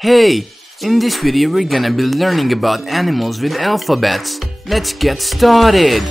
Hey! In this video we're gonna be learning about animals with alphabets. Let's get started!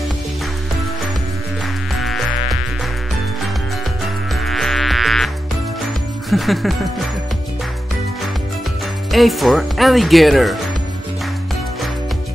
A for alligator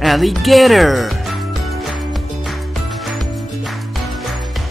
Alligator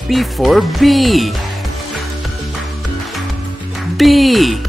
B for bee Bee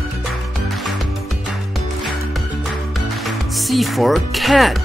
C for cat.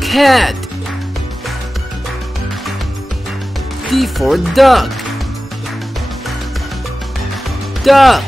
Cat. D for duck. Duck.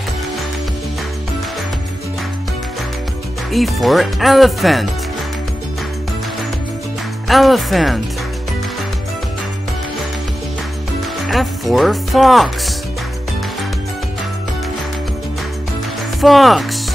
E for elephant. Elephant F for fox. Fox.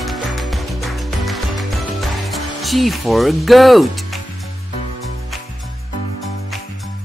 G for goat.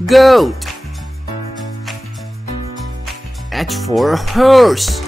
Goat. H for horse.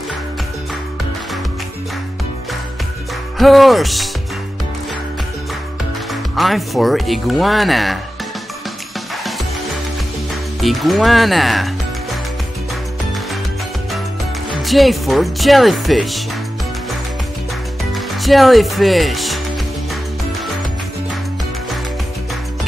Horse. I for iguana. Iguana J for jellyfish. Jellyfish.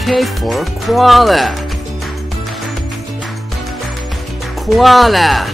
K for koala. Koala.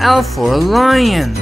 L for lion.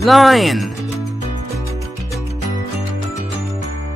Lion.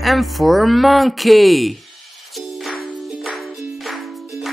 M for monkey.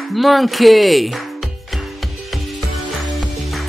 Monkey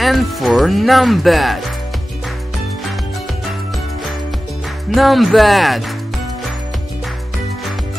N for numbat Numbat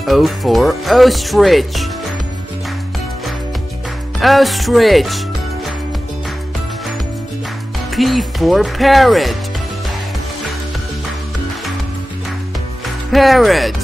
O for ostrich. Ostrich. P for parrot. Parrot.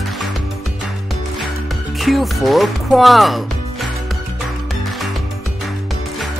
Q for quail.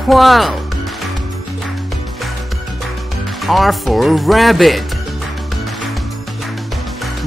Quail R for rabbit.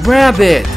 Rabbit.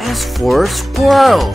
S for squirrel.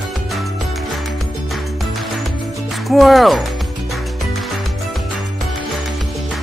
Squirrel.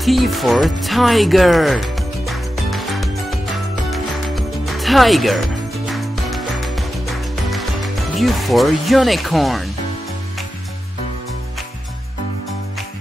T for tiger. Tiger. U for unicorn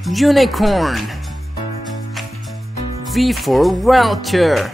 Unicorn. V for vulture.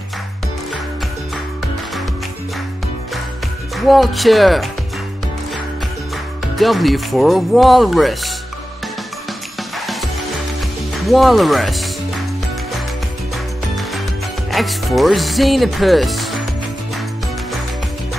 Vulture. W for walrus. Walrus. X for xenopus.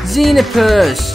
Xenopus.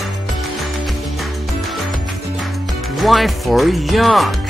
Y for yak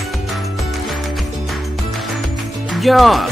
Yak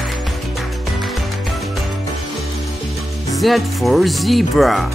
Z for zebra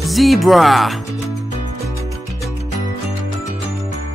Zebra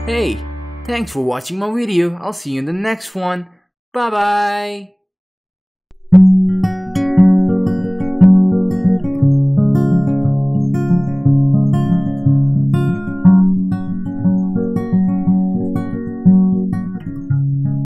Hey, thanks for watching my video. I'll see you in the next one. Bye bye.